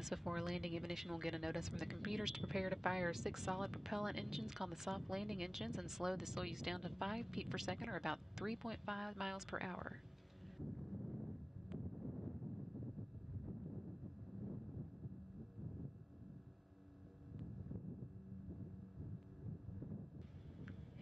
minutes before landing, Ignition will get a notice from the computers to prepare to fire six solid propellant engines called the soft landing engines and slow the Soyuz down to 5 feet per second or about 3.5 miles per hour.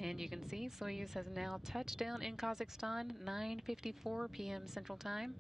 And you can see Soyuz has now touched down in Kazakhstan, 9.54 p.m. Central Time.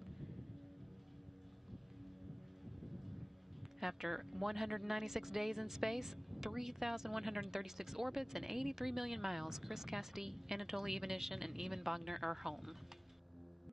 After 196 days in space, 3,136 orbits, and 83 million miles, Chris Cassidy, Anatoly Ivanishin, and Ivan Vagner are home.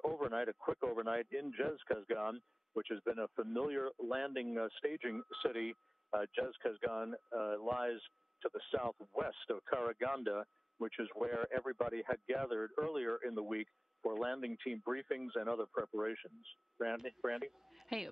Overnight, a quick overnight in Zhezkazgan, which has been a familiar landing uh, staging city. Uh, Zhezkazgan uh, lies to the southwest of Karaganda, which is where everybody had gathered earlier in the week for landing team briefings and other preparations. Brandy, Brandy. Hey,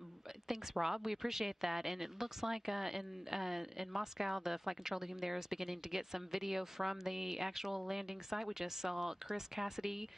thanks, Rob. We appreciate that. And it looks like uh, in uh, in Moscow, the flight control team there is beginning to get some video from the actual landing site. We just saw Chris Cassidy.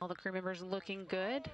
All the crew members looking good.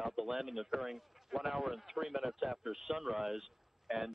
Out. The landing occurring one hour and three minutes after sunrise, and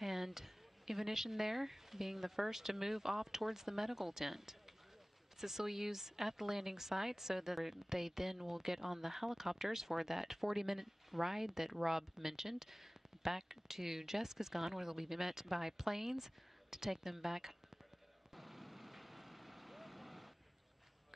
and Ivanishin there being the first to move off towards the medical tent. This will use at the landing site so that they then will get on the helicopters for that 40 minute ride that Rob mentioned back to Zhezkazgan where they'll be met by planes to take them back.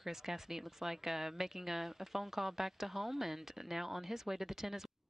Chris Cassidy, it looks like uh, making a, a phone call back to home and now on his way to the tent as well.